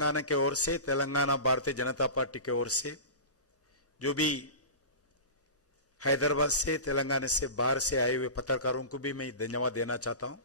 तेलंगाना के ओर से, तेलंगाना भारतीय जनता पार्टी के ओर से, जो भी हैदराबाद से, तेलंगाना से बाहर से आए हुए पत्रकारों को भी मैं धन्यवाद देना चाहता हूँ।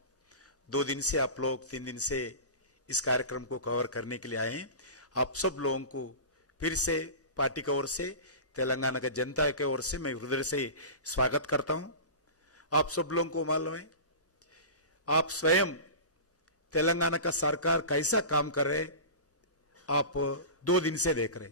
दो दिन से आप लोग, तीन दिन से इस कार्यक्रम को कवर करने के लिए आए हैं। आप सब लोगों को फिर से पार्टी की ओर से, तेलंगाना का जनता की ओर से मैं हृदय से स्वागत करता हूँ। आप सब लोगों को मालूम है आप स्वयं तेलंगाना का सरकार कैसा काम कर रहे आप दो दिन से देख रहे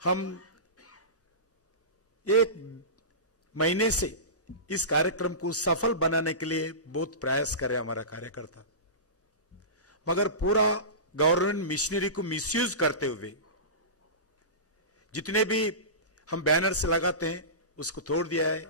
हम एक महीने से इस कार्यक्रम को सफल बनाने के लिए बहुत प्रयास करे हमारा कार्यकर्ता। मगर पूरा गवर्नमेंट मिशनरी को मिसयूज करते हुए, जितने भी हम बैनर्स लगाते हैं, उसको तोड़ दिया है।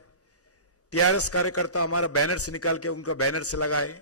टीआरएस कार्यकर्ता हमारा बैनर से निकाल के उनका बैनर से लगाए।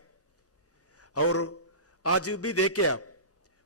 और आज भी देखे आप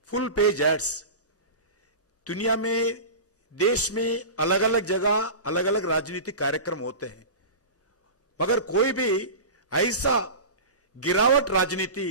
फुल पेज एड्स। दुनिया में, देश में अलग अलग जगह अलग अलग राजनीतिक कार्यक्रम होते हैं। मगर कोई भी ऐसा गिरावट राजनीति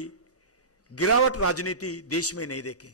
गिरावट राजनीति देश में नहीं देखे।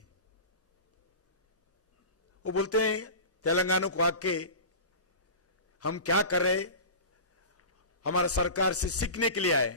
वो बोलते हैं, तेलंगाना को आके हम क्या कर रहे हमारा सरकार से सीखने के लिए आए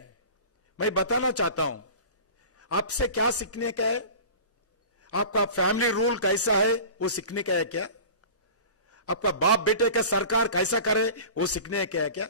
मैं बताना चाहता हूँ, आपसे क्या सीखने का है? आपका फैमिली रूल कैसा है, वो सीखने का है क्या? आपका बाप बेटे का सरकार कैसा करे, वो सीखने का है क्या?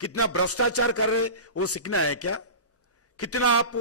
कितना भ्रष्टाचार कर रहे वो सीखना है क्या? कितना आप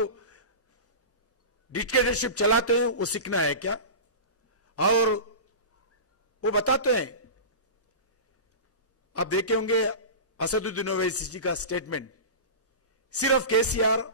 डिक्टेटरशिप चलाते हैं, वो सीखना है क्या? और वो बताते हैं। आप देखे होंगे असदुद्दीन ओवैसी जी का स्टेटमेंट सिर्फ़ केसीआर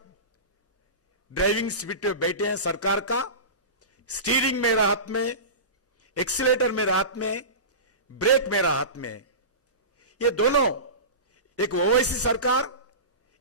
ड्राइविंग सीट पे बैठे हैं सरकार का स्टीयरिंग मेरा हाथ में एक्सीटर मेरा हाथ में, ब्रेक मेरा हाथ में। ये दोनों, एक ओवैसी सरकार,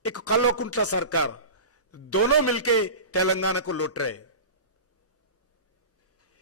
एक कल्लोकुंटला सरकार, दोनों मिलके तेलंगाना को लौट रहे।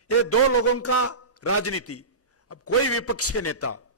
ये दो लोगों का राजनीति। अब कोई विपक्ष के नेता,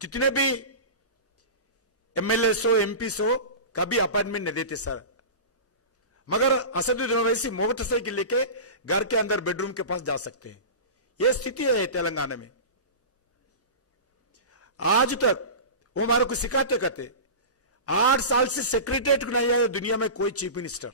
जितने भी एमएलए हो एमपी हो, कभी अपॉइंटमेंट नहीं देते, सर। मगर असदुद्दीन ओवैसी मोटरसाइकिल लेके घर के अंदर बेडरूम के पास जा सकते हैं। यह स्थिति है तेलंगाना में। आज तक वो हमारे को सिखाते कहते आठ साल से सेक्रेटरीट नहीं आया दुनिया में कोई चीफ मिनिस्टर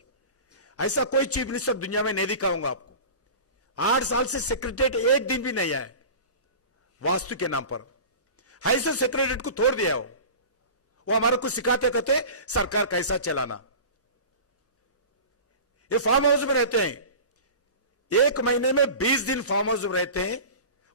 ऐसा कोई चीफ मिनिस्टर दुनिया में नहीं दिखाऊँगा आपको। आठ साल से सेक्रेटरीट एक दिन भी नहीं आया। वास्तु के नाम पर। ऐसे सेक्रेटरीट को तोड़ दिया हो। वो हमारे को सिखाते कहते सरकार कैसा चलाना। ये फार्म हाउस में रहते हैं। एक महीने में बीस दिन फार्म हाउस रहते हैं,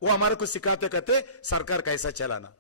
वो हमारे को सिखाते कहते, सरकार कैसा चलाना।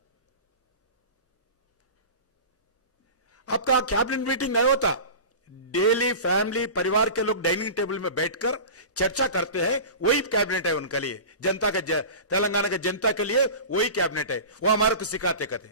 आपका कैबिनेट मीटिंग नहीं होता। डेली फैमिली परिवार के लोग डाइनिंग टेबल में बैठकर चर्चा करते हैं, वही कैबिनेट है उनके लिए। जनता का तेलंगाना के जनता के लिए वही कैबिनेट है। वो हमारे को सिखाते कहते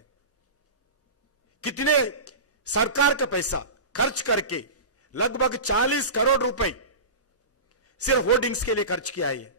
कितने सरकार का पैसा खर्च करके लगभग 40 करोड़ रुपए सिर्फ़ होर्डिंग्स के लिए खर्च किया है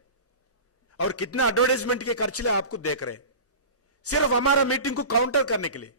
और कितना एडवर्टाइजमेंट के खर्च ले आपको देख रहे सिर्फ़ हमारा मीटिंग को काउंटर करने के लिए।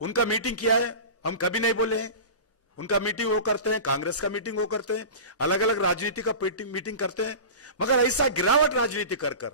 उनका मीटिंग किया है, हम कभी नहीं बोले हैं। उनका मीटिंग वो करते हैं, कांग्रेस का मीटिंग वो करते हैं अलग अलग राजनीति का मीटिंग करते हैं। मगर ऐसा गिरावट राजनीति कर कर,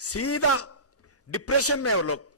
सीधा डिप्रेशन में वो लोग।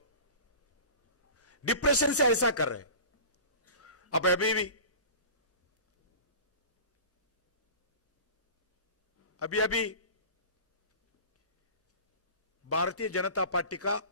डिप्रेशन से ऐसा कर रहे अब अभी भी अभी अभी भारतीय जनता पार्टी का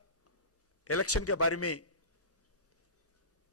इलेक्शन के बारे में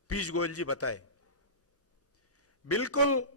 पीयूष गोयल जी बताए। बिल्कुल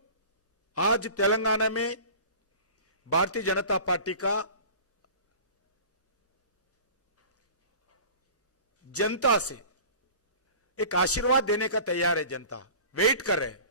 आज तेलंगाना में भारतीय जनता पार्टी का जनता से एक आशीर्वाद देने का तैयार है जनता। वेट कर रहे हैं।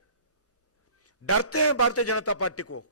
डरते हैं भारतीय जनता पार्टी को।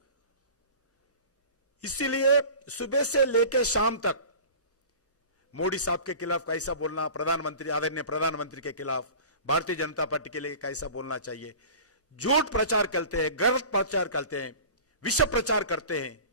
इसीलिए सुबह से लेकर शाम तक मोदी साहब के खिलाफ कैसा बोलना, प्रधानमंत्री, आदरणीय प्रधानमंत्री के खिलाफ, भारतीय जनता पार्टी के लिए कैसा बोलना चाहिए? झूठ प्रचार करते हैं, गर्व प्रचार करते हैं विश्व प्रचार करते हैं।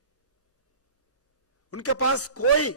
उनके पास कोई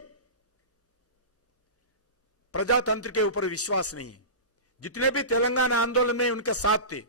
प्रजातंत्र के ऊपर विश्वास नहीं है। जितने भी तेलंगाना आंदोलन में उनके साथ थे,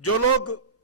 जो लोग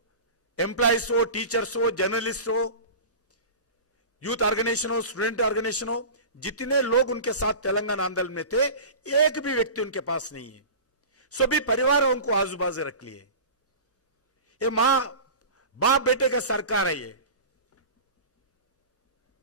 एम्प्लॉयज़ हो टीचर्स हो जर्नलिस्ट हो यूथ ऑर्गेनाइजेशन हो, स्टूडेंट ऑर्गेनाइजेशन हो, जितने लोग उनके साथ तेलंगाना आंदोलन में थे, एक भी व्यक्ति उनके पास नहीं है। सभी परिवार उनको आजू बाजू रख लिए। ये माँ, बाप बेटे का सरकार है ये।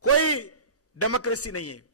कोई डेमोक्रेसी नहीं है।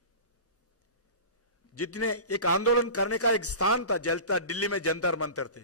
जितने एक आंदोलन करने का एक स्थान था जलता दिल्ली में जंतर मंतर थे।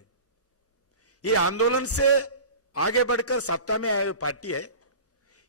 ये आंदोलन से आगे बढ़कर सत्ता में आए पार्टी है।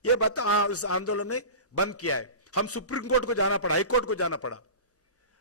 ये बता, उस आंदोलन ने बंद किया है। हम सुप्रीम कोर्ट को जाना पड़ा हाई कोर्ट को जाना पड़ा।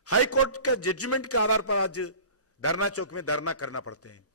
हाई कोर्ट का जजमेंट के आधार पर आज धरना चौक में धरना करना पड़ते हैं।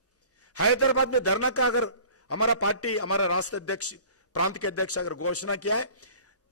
हैदराबाद में धरना का अगर हमारा पार्टी, हमारा राष्ट्र अध्यक्ष, प्रांत के अध्यक्ष अगर घोषणा किया है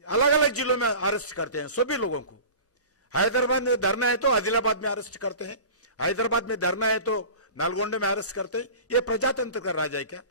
अलग अलग जिलों में अरेस्ट करते हैं सभी लोगों को। हैदराबाद में धरना है तो आदिलाबाद में अरेस्ट करते हैं। हैदराबाद में धरना है तो नालगोंडे में अरेस्ट करते हैं। ये प्रजातंत्र का राज है क्या?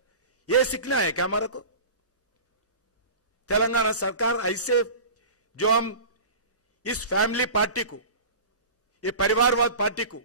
ये सीखना है क्या हमारा को? तेलंगाना सरकार ऐसे जो हम इस फैमिली पार्टी को, ये परिवारवाद पार्टी को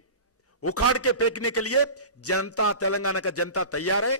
उखाड़ के फेंकने के लिए जनता, तेलंगाना का जनता तैयार है।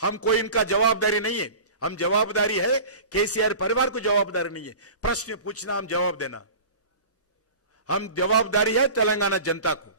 हम कोई इनका जवाबदारी नहीं है। हम जवाबदारी है, केसीआर परिवार को जवाबदारी नहीं है। प्रश्न पूछना, हम जवाब देना। हम जवाबदारी है तेलंगाना जनता को।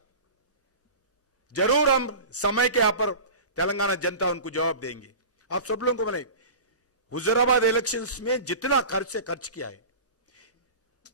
ज़रूर हम समय के यहाँ पर तेलंगाना जनता उनको जवाब देंगे। आप सब लोगों को मैंने हुजराबाद इलेक्शंस में जितना खर्च खर्च किया है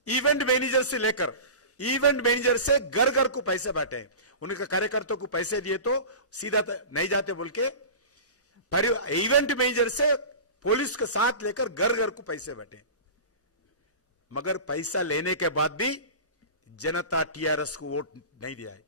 इवेंट मैनेजर से लेकर इवेंट मैनेजर से घर घर को पैसे बांटे उनके कार्यकर्ताओं को पैसे दिए तो सीधा नहीं जाते बोल के इवेंट मैनेजर से पुलिस के साथ लेकर घर घर को पैसे बांटे मगर पैसा लेने के बाद भी जनता टीआरएस को वोट नहीं दिया है।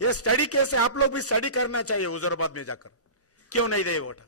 ये स्टडी कैसे आप लोग भी स्टडी करना चाहिए हुजराबाद में जाकर। क्यों नहीं दे वोट?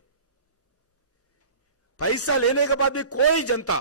पैसा लेने के बाद भी कोई जनता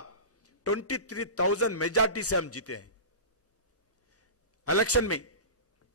ट्वेंटी थ्री थाउज़ेंड मेजॉरिटी से हम जीते हैं। इलेक्शन में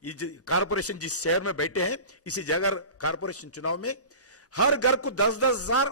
ये कारपोरेशन जिस शहर में बैठे हैं, इसी जगह कारपोरेशन चुनाव में हर घर को दस दस हज़ार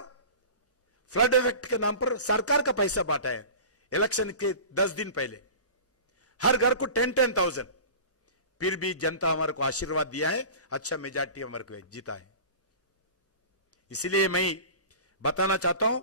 फ्लड इफ़ेक्ट के नाम पर सरकार का पैसा बांटा है इलेक्शन के दस दिन पहले। हर घर को टेन टेन थाउज़ेंड फिर भी जनता हमारे को आशीर्वाद दिया है अच्छा मेजॉरिटी हमारे को जीता है। इसलिए मैं बताना चाहता हूँ,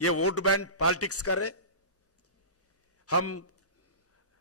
ये वोट बैंक पॉलिटिक्स कर रहे हम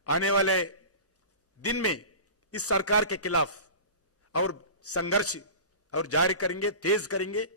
आने वाले दिन में इस सरकार के खिलाफ और संघर्ष और जारी करेंगे, तेज करेंगे,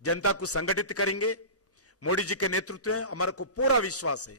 जनता को संगठित करेंगे। मोदी जी के नेतृत्व में हमारे को पूरा विश्वास है।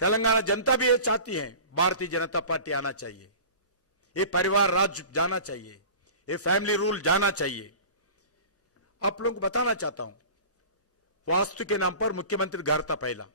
तेलंगाना जनता भी ये चाहती है, भारतीय जनता पार्टी आना चाहिए। ये परिवार राज जाना चाहिए। ये फैमिली रूल जाना चाहिए। आप लोगों को बताना चाहता हूँ, वास्तु के नाम पर मुख्यमंत्री घर था पहला।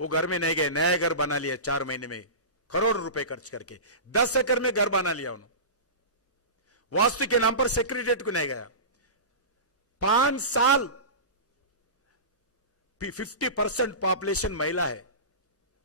वो घर में नहीं गए, नया घर बना लिया चार महीने में, करोड़ रुपए खर्च करके, दस एकड़ में घर बना लिया उन्होंने। वास्तु के नाम पर सेक्रेटरीट को नहीं गया। पाँच साल फिफ्टी परसेंट पॉपुलेशन महिला है,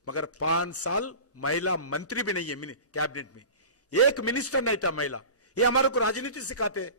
मगर पाँच साल महिला मंत्री भी नहीं है कैबिनेट में। एक मिनिस्टर नहीं था महिला। ये हमारे को राजनीति सिखाते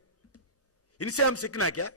इनसे हम सीखना क्या?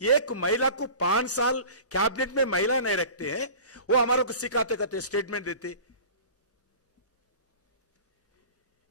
एक महिला को पाँच साल कैबिनेट में महिला नहीं रखते हैं वो हमारे को सिखाते कहते स्टेटमेंट देते।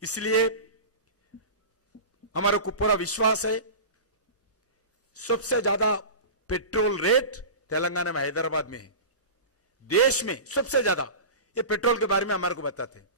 इसलिए हमारे को पूरा विश्वास है। सबसे ज़्यादा पेट्रोल रेट तेलंगाना में, हैदराबाद में है। देश में सबसे ज़्यादा। ये पेट्रोल के बारे में हमारे को बताते हैं।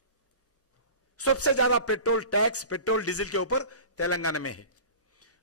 सबसे ज़्यादा पेट्रोल टैक्स, पेट्रोल डीजल के ऊपर तेलंगाना में है।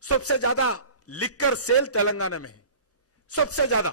सबसे ज़्यादा लिकर सेल तेलंगाना में है। सबसे ज़्यादा।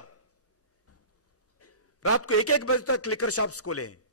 रात को एक एक बजे तक लिकर शॉप्स खोले हैं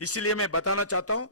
इसलिए मैं बताना चाहता हूँ,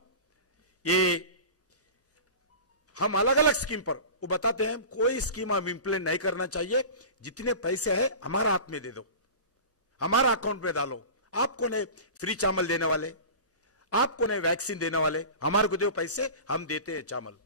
ये हम अलग अलग स्कीम पर, वो बताते हैं, कोई स्कीम हम इंप्लीमेंट नहीं करना चाहिए, जितने पैसे है हमारा हाथ में दे दो। हमारा अकाउंट में डालो। आपको ने फ्री चावल देने वाले। आपको ने वैक्सीन देने वाले। हमारे को दो पैसे, हम देते हैं चावल।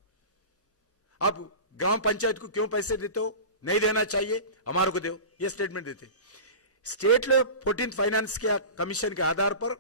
आप ग्राम पंचायत को क्यों पैसे देते हो? नहीं देना चाहिए। हमारे को दो। ये स्टेटमेंट देते स्टेट फोर्टीन फाइनेंस के कमीशन के आधार पर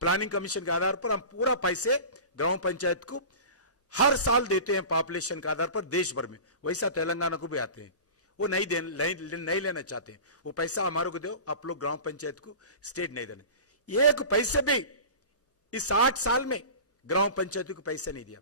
प्लानिंग कमीशन के आधार पर हम पूरा पैसे ग्राम पंचायत को हर साल देते हैं पॉपुलेशन के आधार पर देश भर में वैसा तेलंगाना को भी आते हैं। वो नहीं दे नहीं, नहीं लेना चाहते हैं। वो पैसा हमारे को दो आप लोग ग्राम पंचायत को स्टेट नहीं देने। एक पैसे भी इस आठ साल में ग्राम पंचायत को पैसा नहीं दिया।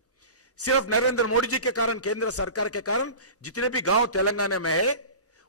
सिर्फ़ नरेंद्र मोदी जी के कारण केंद्र सरकार के कारण जितने भी गाँव तेलंगाना में है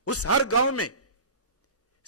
उस हर गाँव में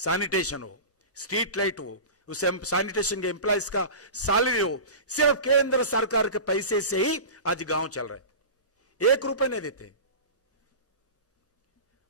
सैनिटेशन हो स्ट्रीट लाइट हो उस सैनिटेशन के एम्प्लॉयज का सैलरी हो सिर्फ केंद्र सरकार के पैसे से ही आज गांव चल रहे एक रुपए नहीं देते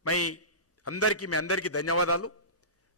మై అందరికీ మీ అందరికీ ధన్యవాదాలు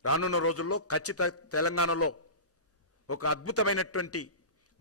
రానున్న రోజుల్లో ఖచ్చిత తెలంగాణలో ఒక అద్భుతమైనటువంటి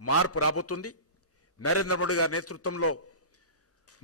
మార్పు రాబోతుంది నరేంద్ర మోడీ గారి నేతృత్వంలో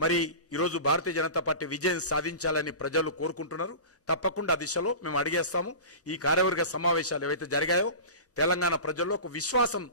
మరి ఈరోజు భారతీయ జనతా పార్టీ విజయం సాధించాలని ప్రజలు కోరుకుంటున్నారు. తప్పకుండా ఆ దిశలో మేము అడిగేస్తాము. ఈ కార్యవర్గ సమావేశాలు ఏవైతే జరిగాయో తెలంగాణ ప్రజల్లో ఒక విశ్వాసం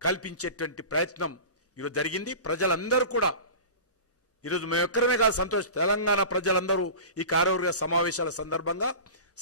కల్పించేటువంటి ప్రయత్నం ఈరోజు జరిగింది. ప్రజలందరూ కూడా ఈరోజు మేము ఒక్కరమే కాదు సంతోష్ తెలంగాణ ప్రజలందరూ ఈ కార్యవర్గ సమావేశాల సందర్భంగా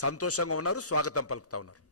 సంతోషంగా ఉన్నారు స్వాగతం పలుకుతా ఉన్నారు.